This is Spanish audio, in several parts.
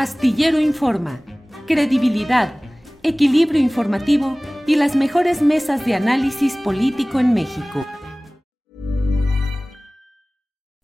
Astillero Informa, credibilidad, equilibrio informativo y las mejores mesas de análisis político en México.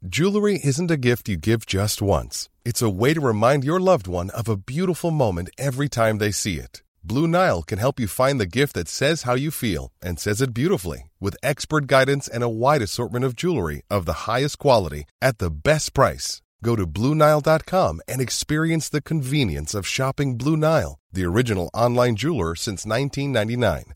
Jewelry isn't a gift you give just once. It's a way to remind your loved one of a beautiful moment every time they see it. Blue Nile can help you find the gift that says how you feel and says it beautifully with expert guidance and a wide assortment of jewelry of the highest quality at the best price. Go to BlueNile.com and experience the convenience of shopping Blue Nile, the original online jeweler since 1999.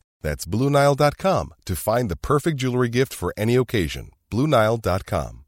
That's BlueNile.com to find the perfect jewelry gift for any occasion. BlueNile.com.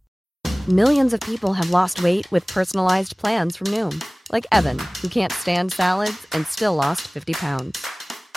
Millions of people have lost weight with personalized plans from Noom, like Evan, who can't stand salads and still lost 50 pounds.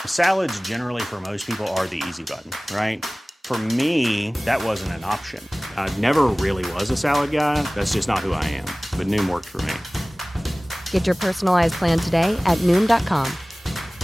Salads, generally, for most people, are the easy button, right? For me, that wasn't an option. I never really was a salad guy. That's just not who I am. But Noom worked for me. Get your personalized plan today at Noom.com.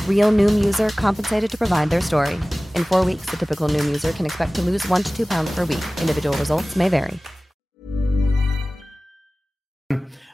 Real Noom user compensated to provide their story. In four weeks, the typical Noom user can expect to lose one to two pounds per week. Individual results may vary.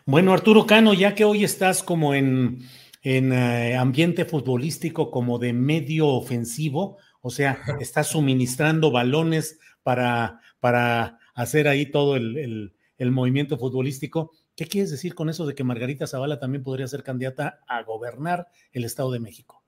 Bueno, Arturo Cano, ya que hoy estás como en, en eh, ambiente futbolístico, como de medio ofensivo, o sea, estás suministrando balones para, para hacer ahí todo el, el, el movimiento futbolístico. ¿Qué quieres decir con eso de que Margarita Zavala también podría ser candidata a gobernar el Estado de México?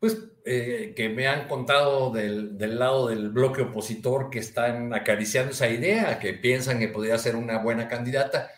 Pues eh, que me han contado del, del, lado del bloque opositor que están acariciando esa idea, que piensan que podría ser una buena candidata.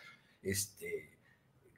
Este,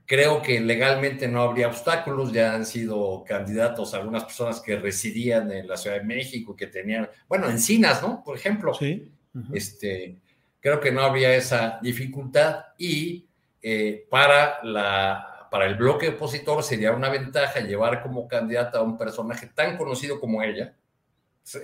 creo que legalmente no habría obstáculos, ya han sido candidatos algunas personas que residían en la Ciudad de México, que tenían, bueno, encinas, ¿no? Por ejemplo. Sí. Uh -huh. Este, creo que no habría esa dificultad y eh, para la para el bloque opositor sería una ventaja llevar como candidata a un personaje tan conocido como ella.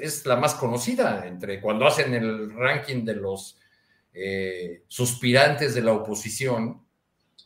Es la más conocida entre cuando hacen el ranking de los eh, suspirantes de la oposición.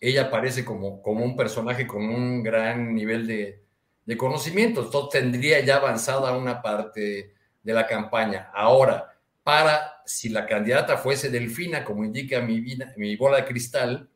Ella aparece como, como un personaje con un gran nivel de, de conocimiento. Entonces tendría ya avanzada una parte de la campaña. Ahora, para si la candidata fuese Delfina, como indica mi, vida, mi bola de cristal,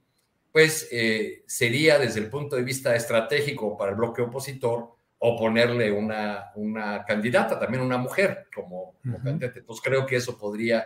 pues eh, sería desde el punto de vista estratégico para el bloque opositor oponerle una, una candidata, también una mujer como, como uh -huh. candidata. Entonces creo que eso podría,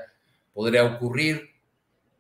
podría ocurrir.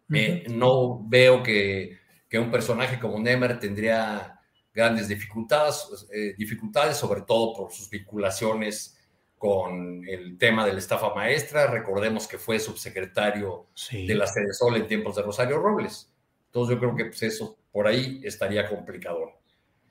Uh -huh. eh, no veo que, que, un personaje como Nemer tendría grandes dificultades, eh, dificultades, sobre todo por sus vinculaciones con el tema de la estafa maestra. Recordemos que fue subsecretario sí. de la Sede Sol en tiempos de Rosario Robles. Entonces yo creo que pues eso por ahí estaría complicado.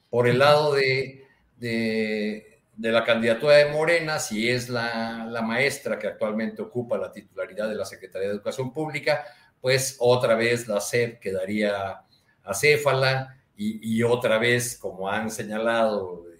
Por el lado de, de, de la candidatura de Morena, si es la, la, maestra que actualmente ocupa la titularidad de la Secretaría de Educación Pública, pues otra vez la SEP quedaría acéfala y, y otra vez, como han señalado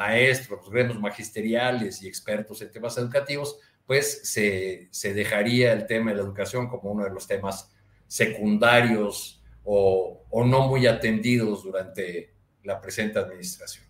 maestros, gremios magisteriales y expertos en temas educativos, pues se, se dejaría el tema de la educación como uno de los temas secundarios o, o, no muy atendidos durante la presente administración.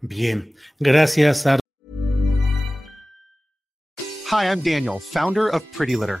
Bien, gracias. Ar Hi, I'm Daniel, founder of Pretty Litter.